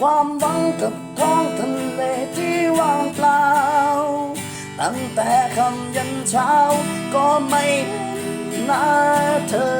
ความหวังกับท้องทะเลที่ว่างเปล่า ตั้งแต่คำยันเช้าก็ไม่นหน้าเธอ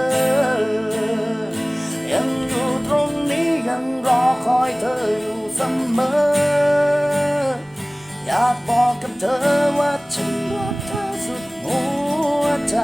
ยังอยู่ตรงนี้ยังรอคอยเธออยู่เสมอ อยากบอกกับเธอว่าฉันรักเธอสุดหัวใจ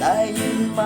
ได้ยินไหม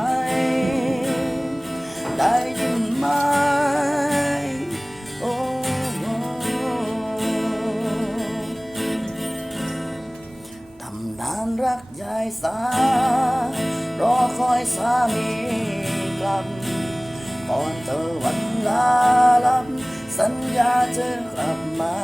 ได้ยินไหม นานรักยายสารอคอยสามีกลับก่อนเธอวันลาลับ สัญญาจะกลับมา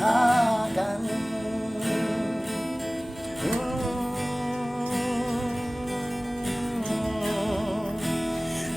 หากัน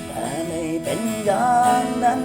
แต่ไม่เป็นอย่างนั้น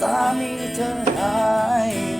สามีเธอหาย